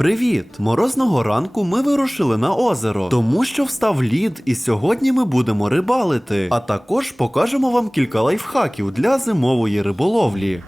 Привіт! Морозного ранку ми вирушили на озеро, тому що встав лід, і сьогодні ми будемо рибалити. А також покажемо вам кілька лайфхаків для зимової риболовлі.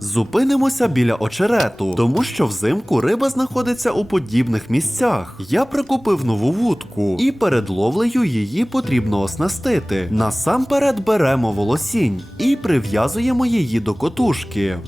Зупинимося біля очерету, тому що взимку риба знаходиться у подібних місцях. Я прикупив нову вудку, і перед ловлею її потрібно оснастити. Насамперед беремо волосінь і прив'язуємо її до котушки.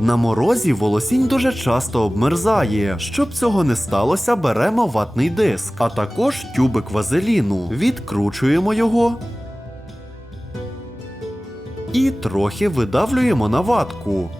На морозі волосінь дуже часто обмерзає. Щоб цього не сталося, беремо ватний диск, а також тюбик вазеліну. Відкручуємо його і трохи видавлюємо на ватку.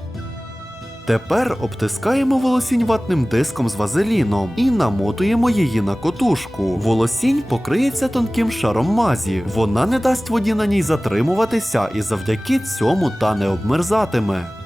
Тепер обтискаємо волосінь ватним диском з вазеліном і намотуємо її на котушку. Волосінь покриється тонким шаром мазі. Вона не дасть воді на ній затримуватися і завдяки цьому та не обмерзатиме.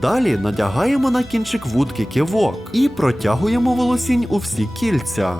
Далі надягаємо на кінчик вудки кивок і протягуємо волосінь у всі кільця.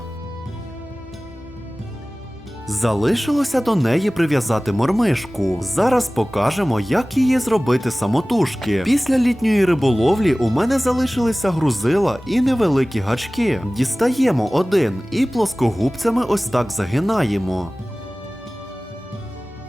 Залишилося до неї прив'язати мормишку. Зараз покажемо, як її зробити самотужки. Після літньої риболовлі у мене залишилися грузила і невеликі гачки. Дістаємо один і плоскогубцями ось так загинаємо.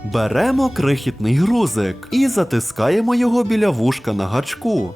Беремо крихітний грузик і затискаємо його біля вушка на гачку.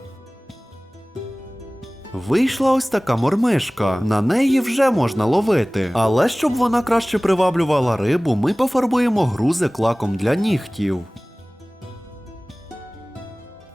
Вийшла ось така мормишка. На неї вже можна ловити. Але щоб вона краще приваблювала рибу, ми пофарбуємо грузик лаком для нігтів.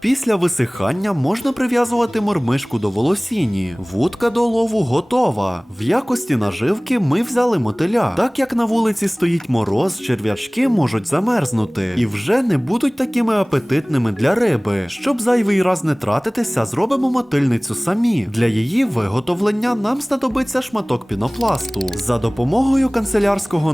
Після висихання можна прив'язувати мормишку до волосіні. Вудка до лову готова. В якості наживки ми взяли мотиля. Так як на вулиці стоїть мороз, черв'ячки можуть замерзнути і вже не будуть такими апетитними для риби. Щоб зайвий раз не тратитися, зробимо мотильницю самі. Для її виготовлення нам знадобиться шматок пінопласту. За допомогою канцелярського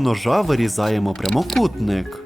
ножа вирізаємо прямокутник.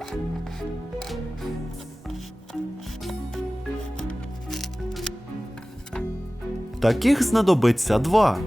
Таких знадобиться два.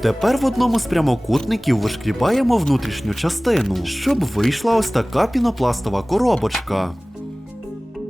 Тепер в одному з прямокутників вишкрібаємо внутрішню частину, щоб вийшла ось така пінопластова коробочка.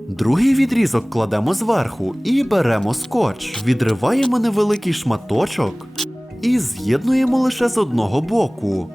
Другий відрізок кладемо зверху і беремо скотч. Відриваємо невеликий шматочок і з'єднуємо лише з одного боку.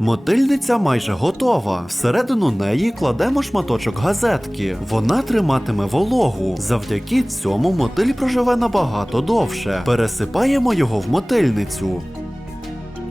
Мотильниця майже готова. Всередину неї кладемо шматочок газетки. Вона триматиме вологу. Завдяки цьому мотиль проживе набагато довше. Пересипаємо його в мотильницю.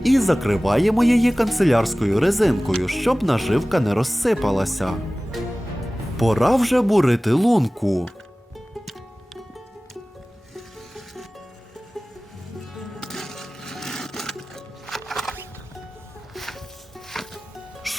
І закриваємо її канцелярською резинкою, щоб наживка не розсипалася. Пора вже бурити лунку.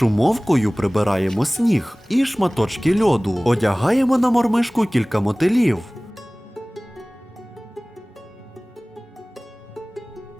Шумовкою прибираємо сніг і шматочки льоду. Одягаємо на мормишку кілька мотилів.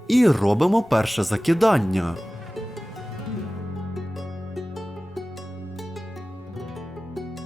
І робимо перше закидання.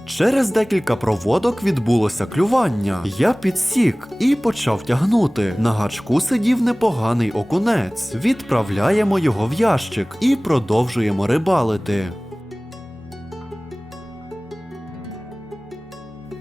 Через декілька проводок відбулося клювання. Я підсік і почав тягнути. На гачку сидів непоганий окунець. Відправляємо його в ящик і продовжуємо рибалити.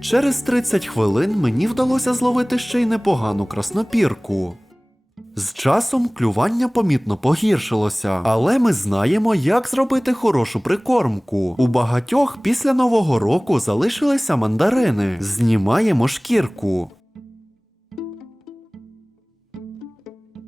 Через 30 хвилин мені вдалося зловити ще й непогану краснопірку. З часом клювання помітно погіршилося, але ми знаємо, як зробити хорошу прикормку. У багатьох після нового року залишилися мандарини. Знімаємо шкірку.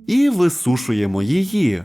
І висушуємо її.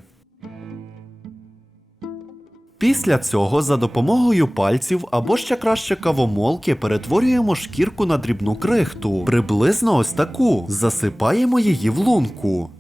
Після цього за допомогою пальців або ще краще кавомолки перетворюємо шкірку на дрібну крихту, приблизно ось таку. Засипаємо її в лунку.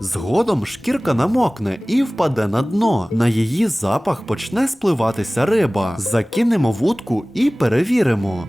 Згодом шкірка намокне і впаде на дно. На її запах почне спливатися риба. Закинемо вудку і перевіримо.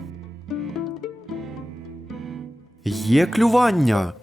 Є клювання.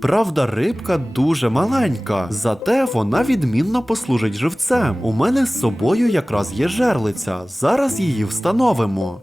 Правда, рибка дуже маленька, зате вона відмінно послужить живцем. У мене з собою якраз є жерлиця. Зараз її встановимо.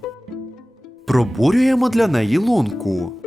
Пробурюємо для неї лунку.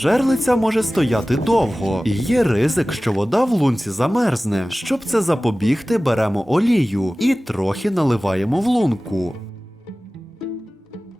Жерлиця може стояти довго, і є ризик, що вода в лунці замерзне. Щоб це запобігти, беремо олію і трохи наливаємо в лунку.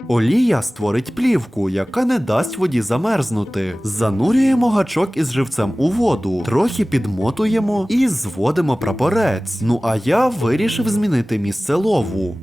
Олія створить плівку, яка не дасть воді замерзнути. Занурюємо гачок із живцем у воду, трохи підмотуємо і зводимо прапорець. Ну а я вирішив змінити місце лову.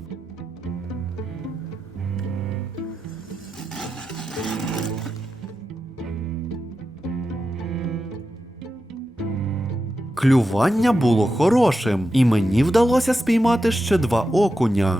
Клювання було хорошим, і мені вдалося спіймати ще два окуня.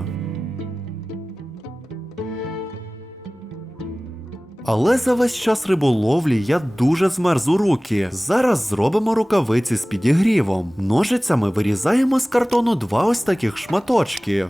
Але за весь час риболовлі я дуже змерз у руки. Зараз зробимо рукавиці з підігрівом. Ножицями вирізаємо з картону два ось таких шматочки.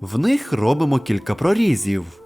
В них робимо кілька прорізів.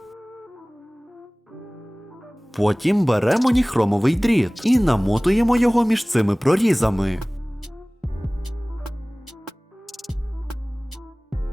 Потім беремо ніхромовий дріт і намотуємо його між цими прорізами.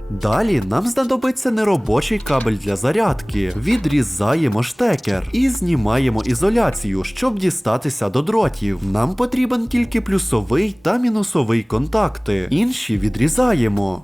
Далі нам знадобиться неробочий кабель для зарядки. Відрізаємо штекер і знімаємо ізоляцію, щоб дістатися до дротів. Нам потрібен тільки плюсовий та мінусовий контакти. Інші відрізаємо.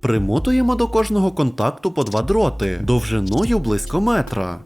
Примотуємо до кожного контакту по два дроти довжиною близько метра.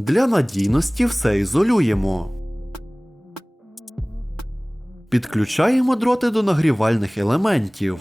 Для надійності все ізолюємо. Підключаємо дроти до нагрівальних елементів.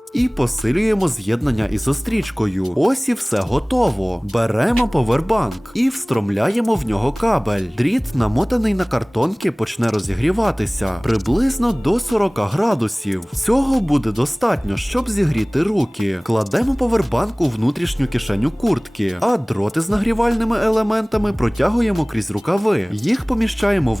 І посилюємо з'єднання із острічкою. Ось і все готово. Беремо повербанк і встромляємо в нього кабель. Дріт, намотаний на картонки, почне розігріватися приблизно до 40 градусів. Цього буде достатньо, щоб зігріти руки. Кладемо повербанк у внутрішню кишеню куртки, а дроти з нагрівальними елементами протягуємо крізь рукави. Їх поміщаємо в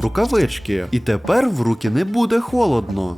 рукавички, і тепер в руки не буде холодно.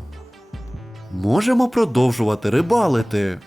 Можемо продовжувати рибалити.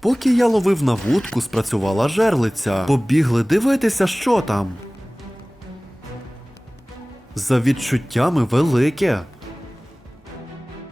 Поки я ловив на вудку, спрацювала жерлиця. Побігли дивитися, що там. За відчуттями велике.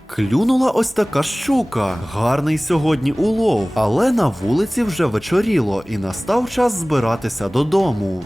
Клюнула ось така щука. Гарний сьогодні улов. Але на вулиці вже вечоріло і настав час збиратися додому.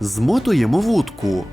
Змотуємо вудку.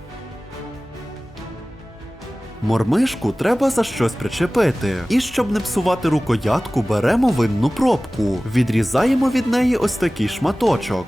Мормишку треба за щось причепити. І щоб не псувати рукоятку, беремо винну пробку. Відрізаємо від неї ось такий шматочок.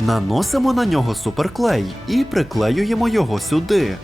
Наносимо на нього суперклей і приклеюємо його сюди.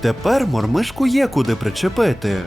Тепер мормишку є куди причепити.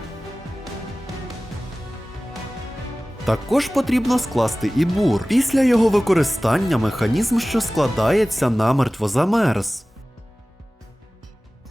Також потрібно скласти і бур. Після його використання механізм, що складається, намертво замерз.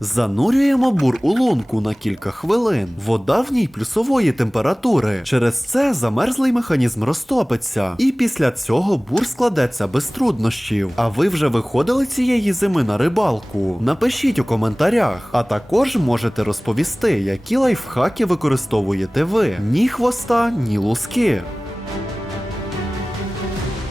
Занурюємо бур у лунку на кілька хвилин. Вода в ній плюсової температури. Через це замерзлий механізм розтопиться. І після цього бур складеться без труднощів. А ви вже виходили цієї зими на рибалку? Напишіть у коментарях. А також можете розповісти, які лайфхаки використовуєте ви. Ні хвоста, ні луски.